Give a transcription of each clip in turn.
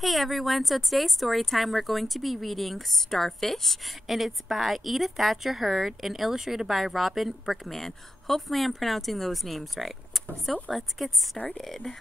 Hey everyone, so today's story time we're going to be reading Starfish and it's by Edith Thacher Hurd and illustrated by Robin Brickman. Hopefully I'm pronouncing those names right. So let's get started.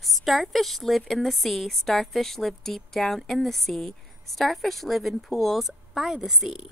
Starfish live in the sea, starfish live deep down in the sea, starfish live in pools by the sea.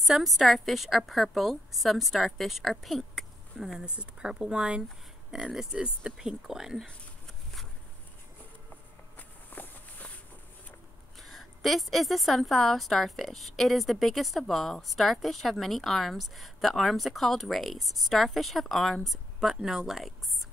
Some starfish are purple, some starfish are pink. And then this is the purple one, and then this is the pink one. This is the sunflower starfish. It is the biggest of all. Starfish have many arms. The arms are called rays. Starfish have arms, but no legs.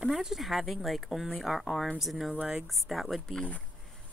Imagine having like only our arms and no legs. That would be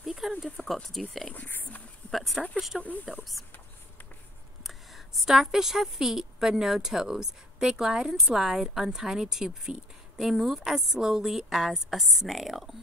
be kind of difficult to do things. But starfish don't need those. Starfish have feet but no toes. They glide and slide on tiny tube feet. They move as slowly as a snail.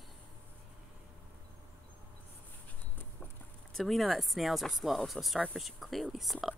So we know that snails are slow, so starfish are clearly slow.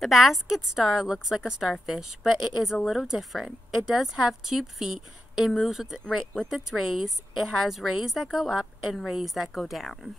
The basket star looks like a starfish, but it is a little different. It does have tube feet it moves with, with its rays. It has rays that go up and rays that go down.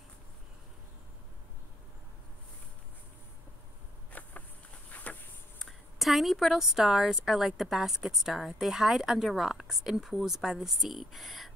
Tiny brittle stars are like the basket star. They hide under rocks in pools by the sea.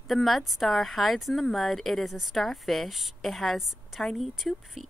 The mud star hides in the mud. It is a starfish. It has tiny tube feet.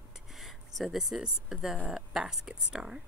So this is the basket star.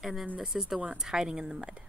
And then this is the one that's hiding in the mud.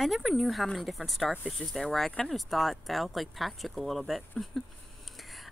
I never knew how many different starfishes there were. I kind of just thought they looked like Patrick a little bit.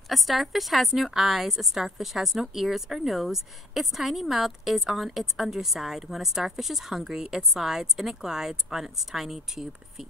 a starfish has no eyes. A starfish has no ears or nose. Its tiny mouth is on its underside. When a starfish is hungry, it slides and it glides on its tiny tube feet.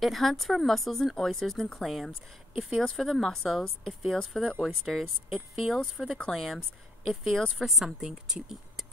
It hunts for mussels and oysters and clams. It feels for the mussels. It feels for the oysters. It feels for the clams. It feels for something to eat.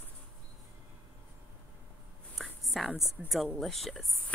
Sounds delicious.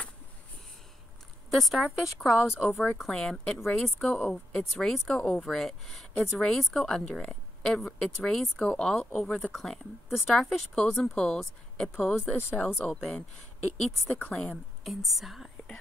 The starfish crawls over a clam. Its rays go its rays go over it. Its rays go under it. it. Its rays go all over the clam. The starfish pulls and pulls. It pulls the shells open. It eats the clam inside. So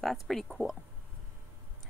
That's pretty cool.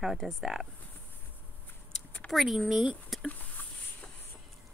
How it does that. Pretty neat.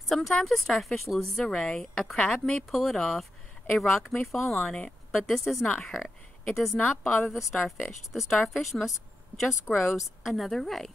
Sometimes a starfish loses a ray. A crab may pull it off. A rock may fall on it, but this does not hurt. It does not bother the starfish. The starfish must just grows another ray.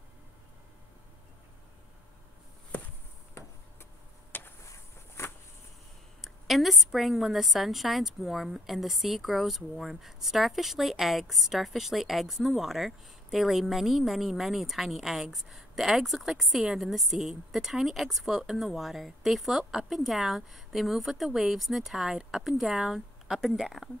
In the spring, when the sun shines warm and the sea grows warm, starfish lay eggs. Starfish lay eggs in the water. They lay many, many, many tiny eggs. The eggs look like sand in the sea. The tiny eggs float in the water. They float up and down. They move with the waves and the tide, up and down, up and down.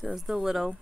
Those the little,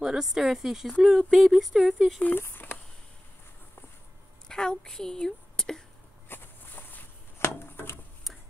little starfishes, little baby starfishes. How cute.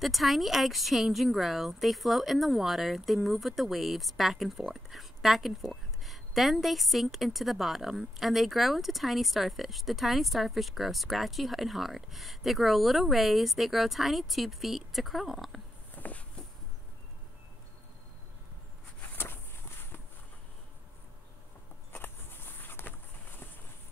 The tiny eggs change and grow. They float in the water. They move with the waves back and forth, back and forth. Then they sink into the bottom, and they grow into tiny starfish. The tiny starfish grow scratchy and hard. They grow little rays. They grow tiny tube feet to crawl on.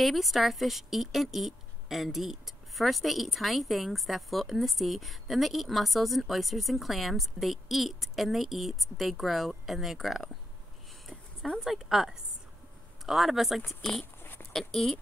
Baby starfish eat and eat and eat. First, they eat tiny things that float in the sea. Then, they eat mussels and oysters and clams. They eat and they eat. They grow and they grow. Sounds like us. A lot of us like to eat and eat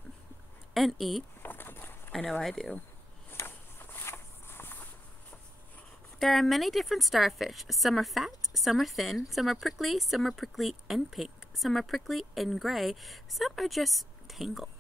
and eat. I know I do. There are many different starfish. Some are fat, some are thin, some are prickly, some are prickly and pink, some are prickly and gray, some are just tangled.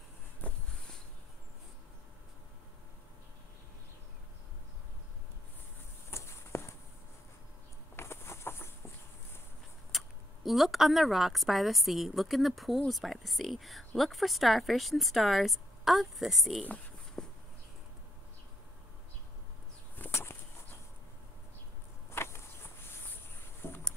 Look on the rocks by the sea. Look in the pools by the sea. Look for starfish and stars of the sea.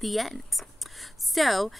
The end. So,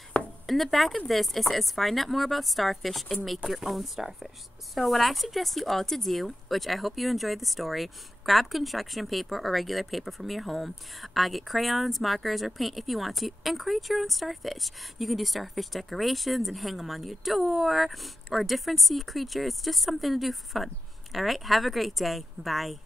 In the back of this, it says find out more about starfish and make your own starfish. So what I suggest you all to do, which I hope you enjoyed the story, grab construction paper or regular paper from your home, uh, get crayons, markers, or paint if you want to, and create your own starfish. You can do starfish decorations and hang them on your door, or different sea creatures, just something to do for fun. All right, have a great day. Bye.